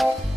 Música